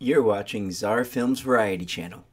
You're watching Zar Films Variety Channel.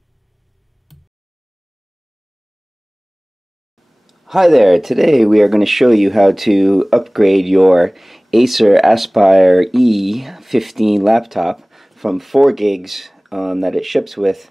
Hi there, today we are going to show you how to upgrade your Acer Aspire E15 laptop from 4 gigs um, that it ships with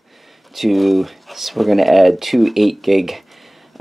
to, we're going to add two 8 gig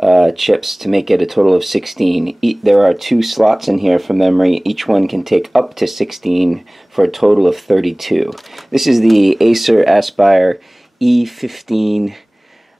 uh, chips to make it a total of 16. E there are two slots in here for memory. Each one can take up to 16 for a total of 32. This is the Acer Aspire E15.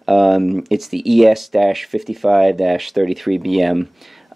Um, it's the ES-55-33BM.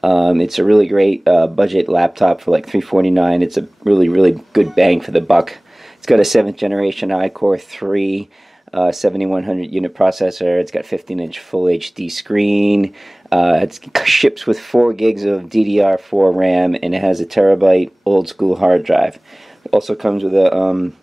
Um, it's a really great uh, budget laptop for like 349 It's a really, really good bang for the buck. It's got a 7th generation iCore 3 uh, 7100 unit processor. It's got 15 inch full HD screen. Uh, it ships with 4 gigs of DDR4 RAM and it has a terabyte old school hard drive. It also comes with a um,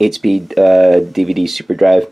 8 speed uh, DVD super drive.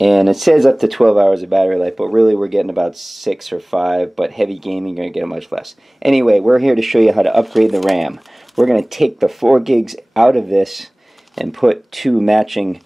And it says up to 12 hours of battery life, but really we're getting about 6 or 5, but heavy gaming, you're going to get much less. Anyway, we're here to show you how to upgrade the RAM. We're going to take the 4 gigs out of this and put two matching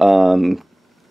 um,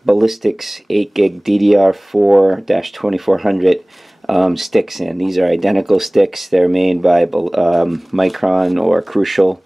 Ballistix 8 gig DDR4-2400 um, sticks in. These are identical sticks. They're made by um, Micron or Crucial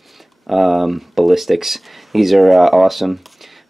um, Ballistix. These are uh, awesome.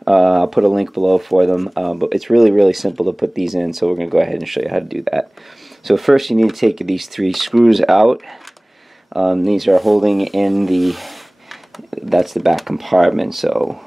Uh, I'll put a link below for them, uh, but it's really, really simple to put these in, so we're going to go ahead and show you how to do that. So first you need to take these three screws out. Um, these are holding in the, that's the back compartment, so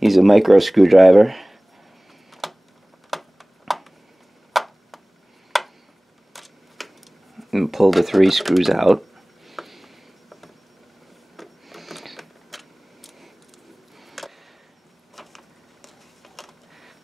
use a micro screwdriver. and pull the three screws out.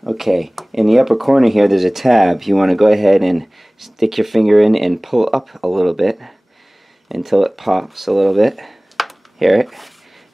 Okay, in the upper corner here there's a tab. You want to go ahead and stick your finger in and pull up a little bit until it pops a little bit. Hear it?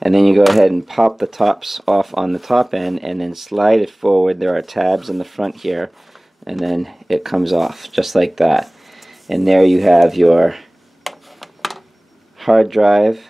And then you go ahead and pop the tops off on the top end and then slide it forward. There are tabs in the front here and then it comes off just like that and there you have your hard drive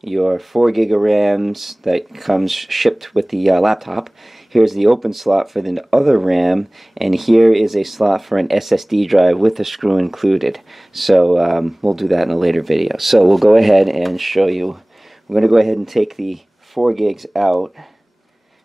your 4 gig of RAMs that comes shipped with the uh, laptop. Here's the open slot for the other RAM and here is a slot for an SSD drive with a screw included. So um, we'll do that in a later video. So we'll go ahead and show you. We're going to go ahead and take the 4 gigs out.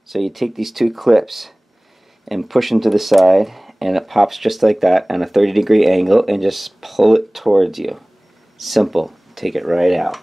So you take these two clips and push them to the side and it pops just like that on a 30 degree angle and just pull it towards you. Simple. Take it right out.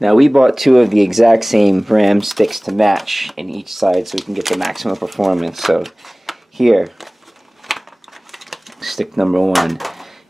Now we bought two of the exact same RAM sticks to match in each side so we can get the maximum performance. So here, stick number one.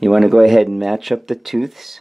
You want to go ahead and match up the tooths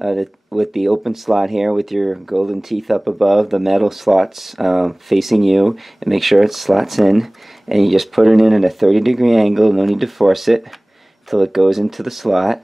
uh, with the open slot here with your golden teeth up above, the metal slots uh, facing you, and make sure it slots in. And you just put it in at a 30 degree angle, no need to force it, until it goes into the slot.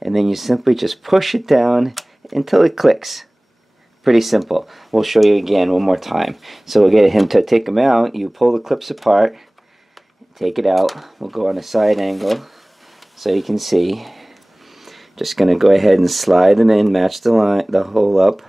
And then you simply just push it down until it clicks. Pretty simple. We'll show you again one more time. So we'll get him to take them out. You pull the clips apart, take it out. We'll go on a side angle so you can see just going to go ahead and slide them in, match the line, the hole up,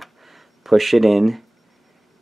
push it in,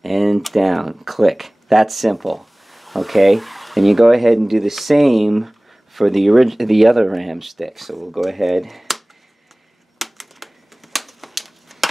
and down. Click. That's simple. Okay? And you go ahead and do the same for the the other RAM stick. So we'll go ahead.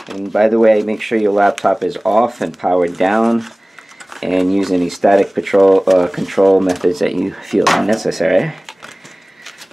And by the way, make sure your laptop is off and powered down and use any static patrol, uh, control methods that you feel necessary.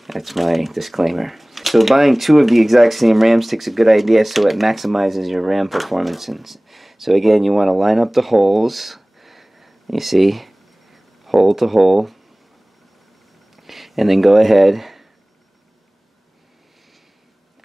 That's my disclaimer. So buying two of the exact same RAM sticks a good idea so it maximizes your RAM performance. And so again, you want to line up the holes. You see, hole to hole. And then go ahead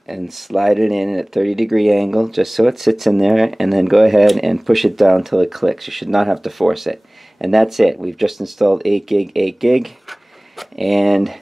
and slide it in at 30 degree angle just so it sits in there and then go ahead and push it down until it clicks. You should not have to force it. And that's it. We've just installed 8 gig, 8 gig. And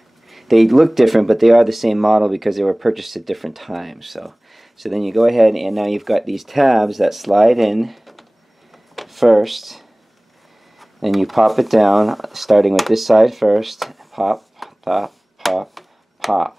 they look different, but they are the same model because they were purchased at different times. So, so then you go ahead and now you've got these tabs that slide in first. Then you pop it down, starting with this side first. Pop, pop, pop, pop.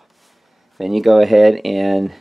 Then you go ahead and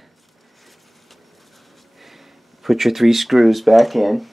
put your three screws back in.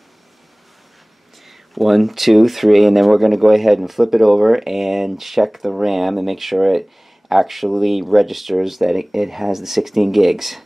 One, two, three, and then we're going to go ahead and flip it over and check the RAM and make sure it actually registers that it, it has the 16 gigs.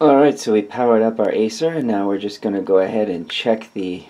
Alright, so we powered up our Acer and now we're just going to go ahead and check the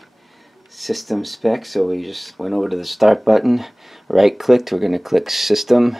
system specs. So we just went over to the start button, right clicked, we're going to click system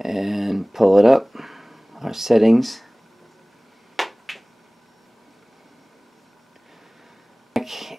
and pull it up, our settings.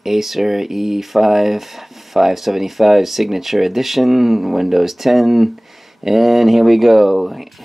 Acer E5 575 Signature Edition, Windows 10, and here we go. Let's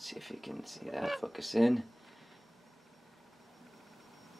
see if you can see that, focus in.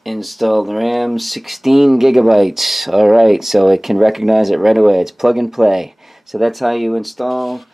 Install the RAM, 16 gigabytes. Alright, so it can recognize it right away. It's plug and play. So that's how you install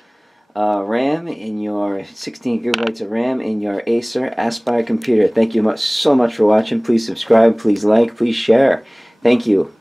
uh, RAM in your 16 gigabytes of RAM in your Acer Aspire computer. Thank you much, so much for watching. Please subscribe, please like, please share. Thank you.